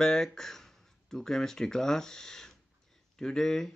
back to chemistry class. Today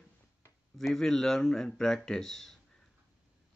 we will learn and practice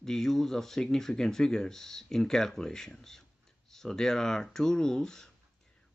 the use of significant figures in calculations. So there are two rules.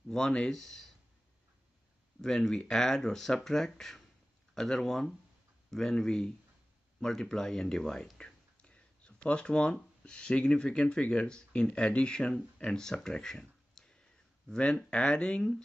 One is when we add or subtract, other one when we multiply and divide. So first one, significant figures in addition and subtraction. When adding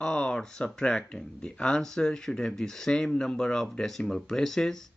or subtracting, the answer should have the same number of decimal places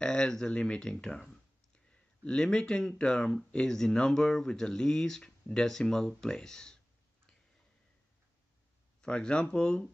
as the limiting term. Limiting term is the number with the least decimal place. For example,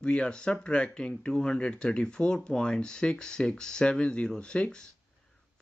we are subtracting 234.66706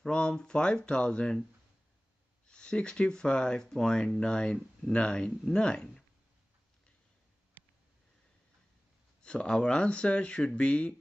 from 5065.999. So our answer should be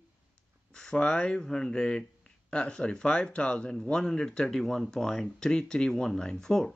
500 uh, sorry 5131.33194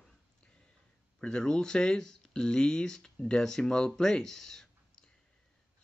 but the rule says least decimal place.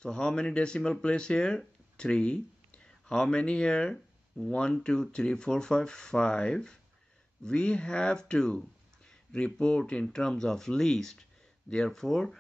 So how many decimal place here? 3 how many here? One, two, three, four, five, five. we have to report in terms of least. Therefore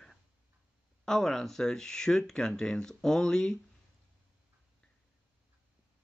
our answer should contains only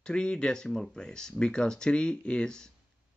three decimal place because three is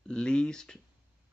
least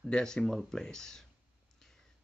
decimal place.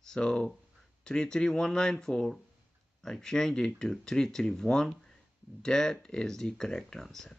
So 33194 I change it to 331 that is the correct answer.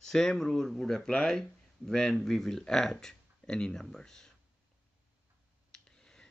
Same rule would apply when we will add any numbers.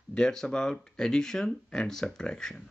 That's about addition and subtraction.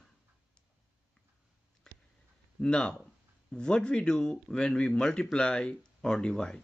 Now, what we do when we multiply or divide.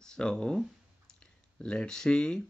So, let's see.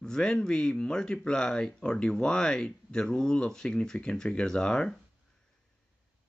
When we multiply or divide, the rule of significant figures are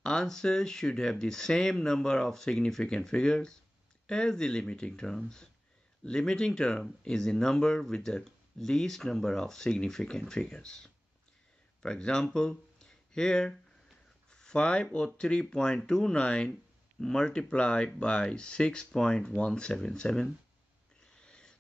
answers should have the same number of significant figures as the limiting terms. Limiting term is the number with the least number of significant figures. For example, here 503.29 multiplied by 6.177.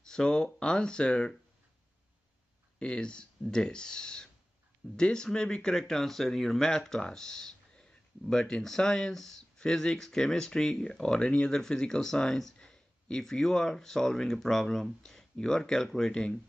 So answer is this. This may be correct answer in your math class, but in science, physics, chemistry, or any other physical science, if you are solving a problem, you are calculating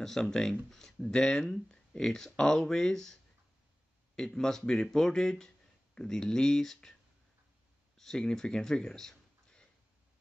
uh, something, then it's always it must be reported to the least significant figures.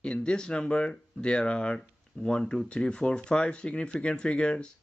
In this number, there are 1, 2, 3, 4, 5 significant figures.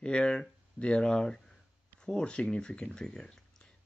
Here, there are 4 significant figures.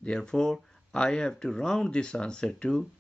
Therefore, I have to round this answer to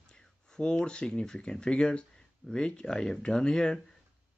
4 significant figures, which I have done here,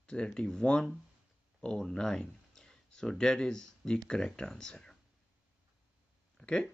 3109. So that is the correct answer. Okay.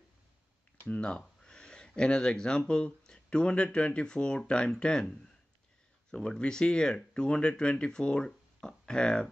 Now, another example 224 times 10. So, what we see here 224 uh, have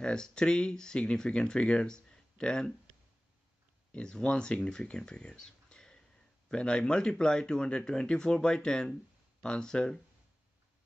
has three significant figures, 10 is one significant figures. When I multiply 224 by 10, answer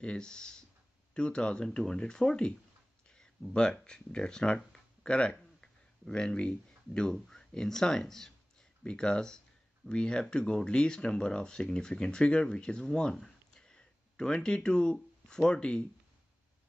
is 2240. But that's not correct when we do in science because we have to go least number of significant figure which is 1. 20 to 40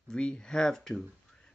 we have to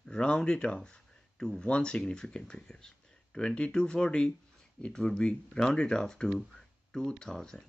round it off to one significant figures. 20 to 40 it would be rounded off to 2000.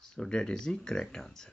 So that is the correct answer.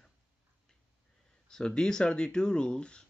So these are the two rules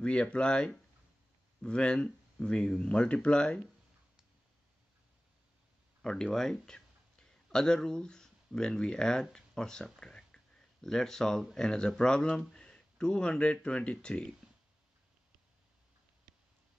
we apply when we multiply or divide. Other rules when we add or subtract. Let's solve another problem. 223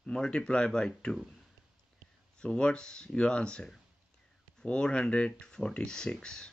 multiply by 2. So what's your answer? 446.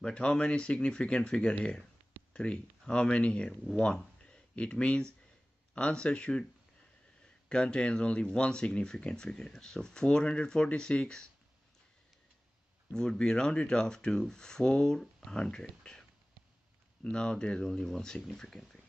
But how many significant figure here? 3. How many here? 1. It means answer should contains only one significant figure. So 446 would be rounded off to 400. Now there's only one significant figure.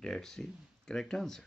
That's the correct answer.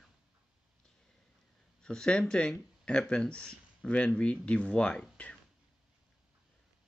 So same thing happens when we divide.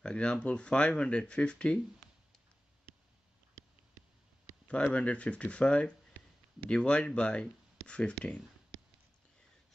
For example, 550, 555 divided by 15.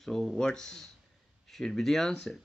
So what's should be the answer?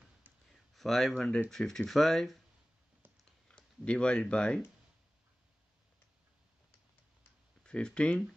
555 divided by 15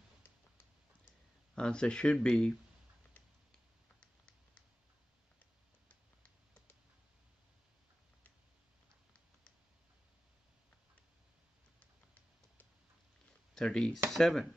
answer should be Thirty-seven.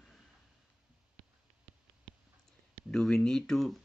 Do we need to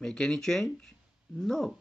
make any change? No,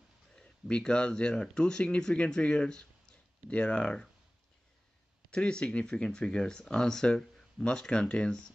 because there are two significant figures. There are three significant figures. Answer must contains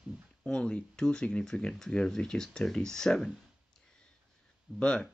only two significant figures which is 37 but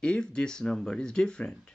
if this number is different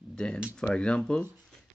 then for example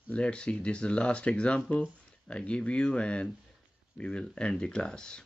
let's see this is the last example I give you and we will end the class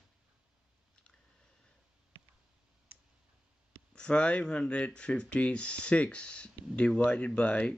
556 divided by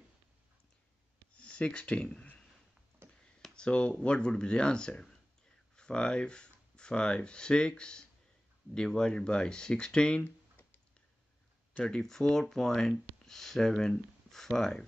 16 so what would be the answer 5 5, 6 divided by 16, 34.75.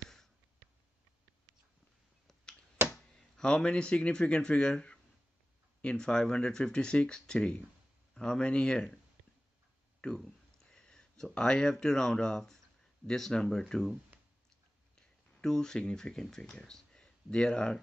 How many significant figure in 556? 3. How many here? 2. So I have to round off this number to two significant figures. There are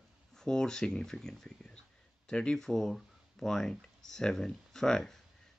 four significant figures. 34.75.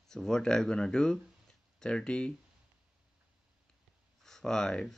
so what I'm gonna do 35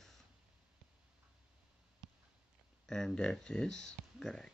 and that is correct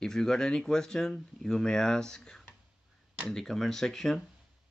if you got any question you may ask in the comment section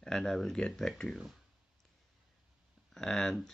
and I will get back to you and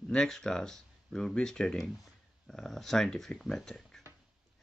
next class we will be studying uh, scientific method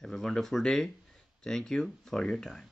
have a wonderful day. Thank you for your time.